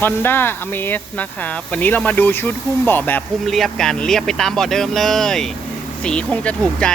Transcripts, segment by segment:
Honda Amaze นะครับ วันนี้เรามาดูชุดหุ้มเบาะแบบหุ้มเรียบกัน เรียบไปตามเบาะเดิมเลย สีคงจะถูกใจ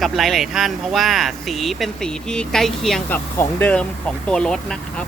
กับหลาย ๆ ท่าน เพราะว่าสีเป็นสีที่ใกล้เคียงกับของเดิมของตัวรถนะครับ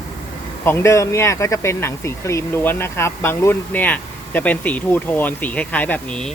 ของเดิมเนี่ยก็จะเป็นหนังสีครีมล้วนนะครับ บางรุ่นเนี่ยจะเป็นสีทูโทน สีคล้าย ๆ แบบนี้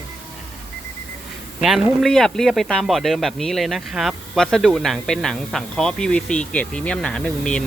งานหุ้มเรียบเรียบไปตามเบาะเดิมแบบนี้เลยนะครับ วัสดุหนังเป็นหนังสังเคราะห์ PVC เกรดพรีเมียมหนา 1 มิล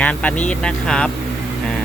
งานประณีตนะครับ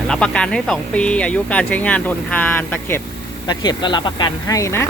รับประกันให้ 2 ปี อายุการใช้งานทนทานตะเข็บตะเข็บก็รับประกันให้นะ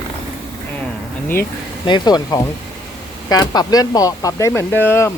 อ่าอันนี้ในส่วนของการปรับเลื่อนเบาะปรับได้เหมือนเดิม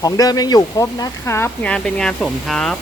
ของเดิมยังอยู่ครบนะครับ งานเป็นงานสมทับ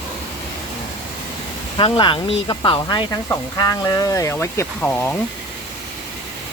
ข้างหลังมีกระเป๋าให้ทั้งสองข้างเลย เอาไว้เก็บของ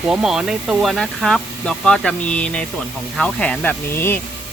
หัวหมอนในตัวนะครับ แล้วก็จะมีในส่วนของเท้าแขนแบบนี้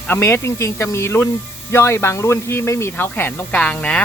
อเมสจริง ๆ จะมีรุ่นย่อยบางรุ่นที่ไม่มีเท้าแขนตรงกลางนะ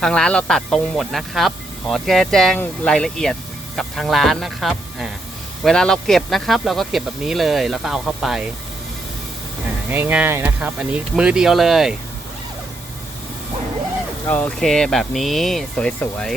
ทางร้านเราตัดตรงหมดนะครับ ขอแจ้แจ้งรายละเอียดกับทางร้านนะครับอ่าเวลาเราเก็บนะครับ เราก็เก็บแบบนี้เลยแล้วก็เอาเข้าไปอ่าง่าย ๆนะครับ อันนี้มือเดียวเลยโอเคแบบนี้สวย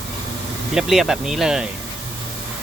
ๆเรียบๆแบบนี้เลย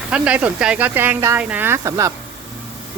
ท่านใดสนใจก็แจ้งได้นะสำหรับ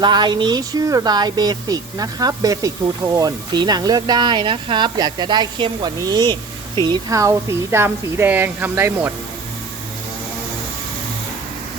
ลายนี้ชื่อลายเบสิกนะครับเบสิกทูโทนสีหนังเลือกได้นะครับ อยากจะได้เข้มกว่านี้ สีเทา สีดำ สีแดงทำได้หมด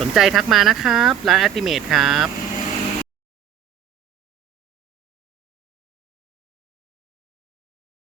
สนใจทักมานะครับ ร้านอัติเมตครับ